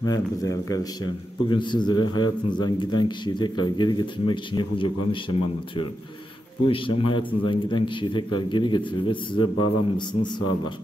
Merhaba değerli kardeşlerim. Bugün sizlere hayatınızdan giden kişiyi tekrar geri getirmek için yapılacak olan işlemi anlatıyorum. Bu işlem hayatınızdan giden kişiyi tekrar geri getirir ve size bağlanmasını sağlar.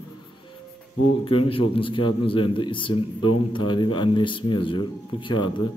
Bu görmüş olduğunuz kağıdın üzerinde isim, doğum tarihi ve anne ismi yazıyor. Bu kağıdı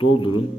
doldurun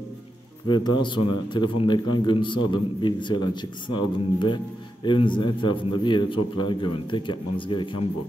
ve daha sonra telefonun ekran görüntüsü alın, bilgisayardan çıktısını alın ve evinizin etrafında bir yere toprağa gömün. Tek yapmanız gereken bu.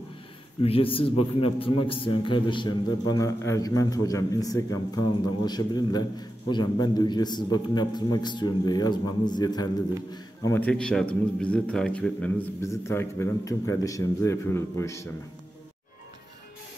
Ücretsiz bakım yaptırmak isteyen kardeşlerim de bana Ercüment Hocam Instagram kanalından ulaşabilirler. Hocam ben de ücretsiz bakım yaptırmak istiyorum diye yazmanız yeterlidir. Ama tek şartımız bizi takip etmeniz. Bizi takip eden tüm kardeşlerimize yapıyoruz bu işlemi.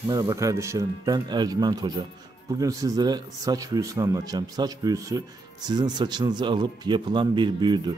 Merhaba kardeşlerim ben Ercüment Hoca. Bugün sizlere saç büyüsünü anlatacağım. Saç büyüsü sizin saçınızı alıp yapılan bir büyüdür.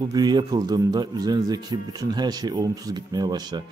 Bu büyü yapıldığında üzerinizdeki bütün her şey olumsuz gitmeye başlar.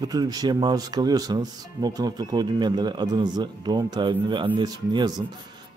Bu tür bir şeye maruz kalıyorsanız nokta nokta koyduğum yerlere adınızı, doğum tarihini ve anne ismini yazın.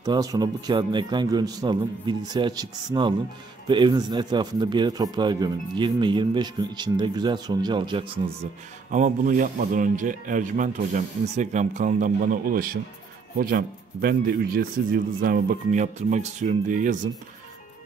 Daha sonra bu kağıdın ekran görüntüsünü alın, bilgisayar çıktısını alın ve evinizin etrafında bir yere toprağa gömün. 20-25 gün içinde güzel sonucu alacaksınızdır. Ama bunu yapmadan önce Ercüment Hocam Instagram kanalından bana ulaşın. Hocam ben de ücretsiz yıldızlarma bakımı yaptırmak istiyorum diye yazın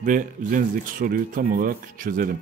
ve üzerinizdeki soruyu tam olarak çözerim.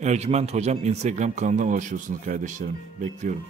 Ercüment Hocam Instagram kanalından ulaşıyorsunuz kardeşlerim. Bekliyorum.